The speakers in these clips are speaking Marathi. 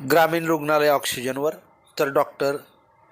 ग्रामीण रुग्णालय ऑक्सिजनवर तर डॉक्टर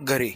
घरी.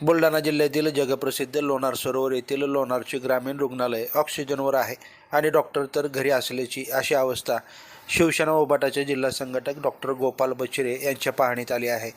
बुलढाणा जिल्ह्यातील जगप्रसिद्ध लोणार सरोवर येथील लोणारचे ग्रामीण रुग्णालय ऑक्सिजनवर आहे आणि डॉक्टर तर घरी असल्याची अशी अवस्था शिवसेना ओबाटाचे जिल्हा संघटक डॉक्टर गोपाल बचिरे यांच्या पाहणीत आली आहे.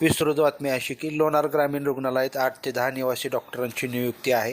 विस्तृत बातमी अशी की लोणार ग्रामीण रुग्णालयात आठ ते दहा निवासी डॉक्टरांची नियुक्ती आहे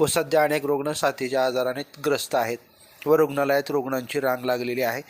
व सध्या अनेक रुग्ण साथीच्या आजाराने ग्रस्त आहेत व रुग्णालयात रुग्णांची रांग लागलेली आहे.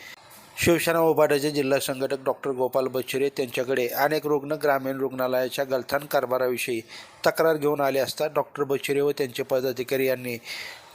शिवसेना उभाटाचे जिल्हा संघटक डॉक्टर गोपाल बचुरे त्यांच्याकडे अनेक रुग्ण ग्रामीण रुग्णालयाच्या गलथान कारभाराविषयी तक्रार घेऊन आले असता डॉक्टर बचुरे व त्यांचे पदाधिकारी यांनी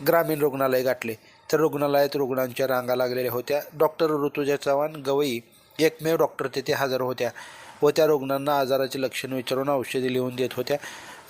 ग्रामीण रुग्णालय गाठले. तर रुग्णालयात रुग्णांच्या रांगा लागलेल्या होत्या. डॉक्टर ऋतुजा चव्हाण गवई एकमेव डॉक्टर तेथे हजर होत्या व त्या रुग्णांना आजाराचे लक्षण विचारून औषधे लिहून देत होत्या.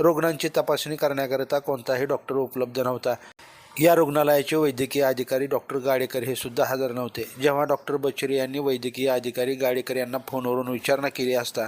रुग्णांची तपासणी करण्याकरिता कोणताही डॉक्टर उपलब्ध नव्हता. या रुग्णालयाचे वैद्यकीय अधिकारी डॉक्टर गाडेकर हे सुद्धा हजर नव्हते. जेव्हा डॉक्टर बच्चरी यांनी वैद्यकीय अधिकारी गाडेकर यांना फोनवरून विचारणा केली असता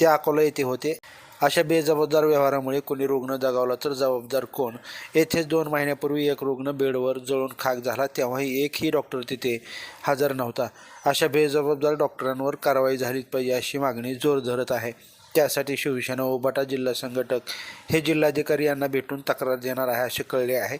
ते अकोला येथे होते. अशा बेजबाबदार व्यवहारामुळे कोणी रुग्ण दगावला तर जबाबदार कोण? येथेच दोन महिन्यापूर्वी एक रुग्ण बेडवर जळून खाक झाला तेव्हाही एकही डॉक्टर तिथे हजर नव्हता. अशा बेजबाबदार डॉक्टरांवर कारवाई झालीच पाहिजे अशी मागणी जोर धरत आहे. त्यासाठी शिवसेना उबाटा जिल्हा संघटक हे जिल्हाधिकारी यांना भेटून तक्रार देणार आहे असे कळले आहे.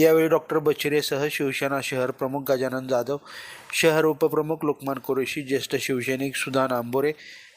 यावेळी डॉक्टर बचिरेसह शिवसेना शहर प्रमुख गजानन जाधव शहर उपप्रमुख लोकमान कुरेशी ज्येष्ठ शिवसैनिक सुधान आंबोरे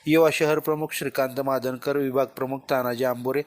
युवा शहर प्रमुख श्रीकांत मादनकर विभाग प्रमुख तानाजी आंबोरे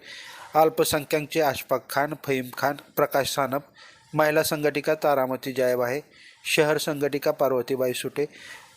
अल्पसंख्याकचे आशफाक खान फहीम खान प्रकाश सानप महिला संघटिका तारामती जायबाहे शहर संघटिका पार्वतीबाई सुटे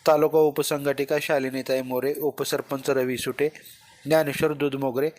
तालुका उपसंघटिका शालिनीताई मोरे उपसरपंच रवी सुटे ज्ञानेश्वर दुधमोगरे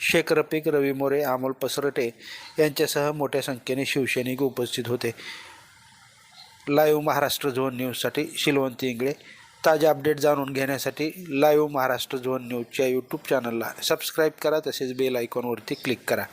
शेख रफिक रवी मोरे अमोल पसरटे यांच्यासह मोठ्या संख्येने शिवसैनिक उपस्थित होते. लाईव्ह महाराष्ट्र झोन न्यूजसाठी शिलवंती इंगळे. ताजे अपडेट जाणून घेण्यासाठी लाईव्ह महाराष्ट्र झोन न्यूजच्या यूट्यूब चॅनलला सबस्क्राईब करा तसेच बेल आयकॉनवरती क्लिक करा.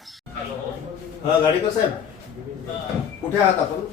गाडीकर साहेब कुठे आहात आपण?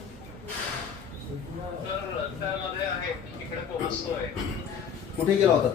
कुठे गेला होता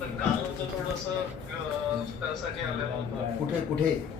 पण काल होतं थोडस त्यासाठी आलेलं होतं. कुठे कुठे?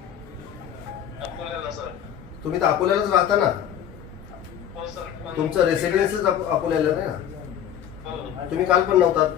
अकोल्याला सर. तुम्ही तर अकोल्यालाच राहता ना? हो सर. पण- तुमचं रेसिडेन्सच अकोल्याला नाही ना? हो. तुम्ही काल पण नव्हतात?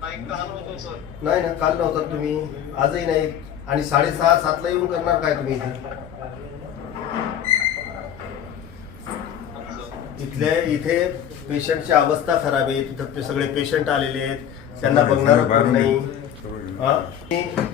नाही काल होतो सर. नाही ना काल नव्हतात तुम्ही. आजही नाही. आणि साडेसहा सातला येऊन करणार काय तुम्ही इथे? इथले इथे पेशंटची अवस्था खराब आहे. तिथं पे- सगळे पेशंट आलेले आहेत. त्यांना बघणार कोण नाही. हा?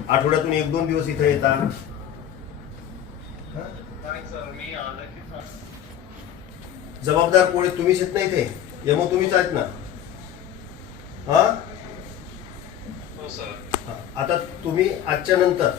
आठवड्यातून एक दोन दिवस इथे येता. हा? नाही सर मी आलं की जबाबदार कोणी तुम्हीच येत नाही इथे? यमो तुम्हीच आहेत ना? हा? हो सर. हा. आता तुम्ही आजच्या नंतर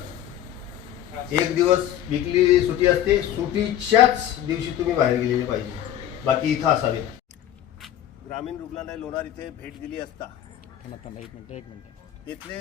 एक दिवस विकली सुटी असते. सुटीच्याच दिवशी तुम्ही बाहेर गेलेले पाहिजे. बाकी इथं असावे. ग्रामीण रुग्णालय लोणार इथे भेट दिली असता. इथले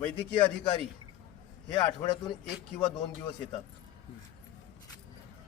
वैद्यकीय अधिकारी हे आठवड्यातून एक किंवा दोन दिवस येतात.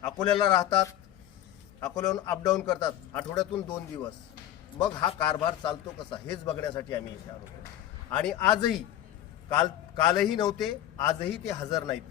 अकोल्याला राहतात अकोल्याहून अपडाऊन करतात आठवड्यातून दोन दिवस. मग हा कारभार चालतो कसा हेच बघण्यासाठी आम्ही इथे आलो आणि आजही काल कालही नव्हते आजही ते हजर नाहीत.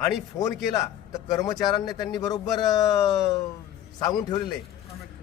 आणि फोन केला तर कर्मचाऱ्यांनी त्यांनी बरोबर अं, सांगून ठेवलेले.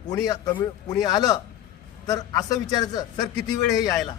कुणी कमी कुणी आलं तर असं विचारायचं सर किती वेळ हे यायला?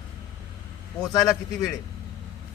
पोहोचायला किती वेळ आहे?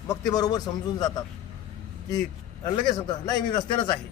मग ते बरोबर समजून जातात की लगेच सांगतात नाही मी रस्त्यानंच आहे.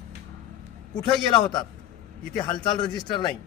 कुठं गेला होतात इथे हालचाल रजिस्टर नाही.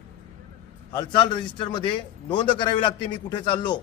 हालचाल रजिस्टरमध्ये नोंद करावी लागते मी कुठे चाललो?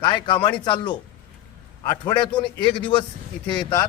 काय कामाने चाललो? आठवड्यातून एक दिवस इथे येतात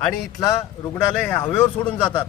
आणि इथला रुग्णालय हे हवेवर सोडून जातात.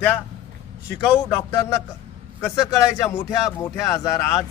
त्या शिकाऊ डॉक्टरांना क- कसं कळायच्या मोठ्या मोठ्या आजार? आज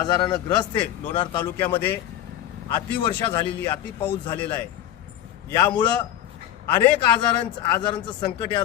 आजारानं ग्रस्त आहे लोणार तालुक्यामध्ये. अतिवर्षा झालेली अति पाऊस झालेला आहे. यामुळं अनेक आजारांचं आजारांचं संकट या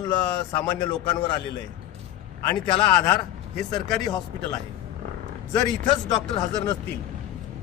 सामान्य लोकांवर आलेलं आहे. आणि त्याला आधार हे सरकारी हॉस्पिटल आहे. जर इथंच डॉक्टर हजर नसतील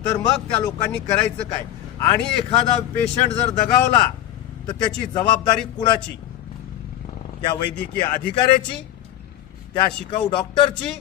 तर मग त्या लोकांनी करायचं काय? आणि एखादा पेशंट जर दगावला तर त्याची जबाबदारी कुणाची? त्या वैद्यकीय अधिकाऱ्याची त्या शिकाऊ डॉक्टरची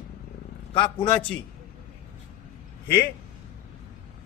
का कुणाची? हे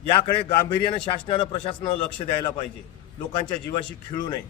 याकडे गांभीर्यानं शासनानं प्रशासनानं लक्ष द्यायला पाहिजे. लोकांच्या जीवाशी खेळू नये.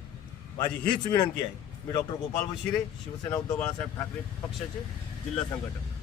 माझी हीच विनंती आहे. मी डॉक्टर गोपाल बशिरे शिवसेना उद्धव बाळासाहेब ठाकरे पक्षाचे जिल्हा संघटक.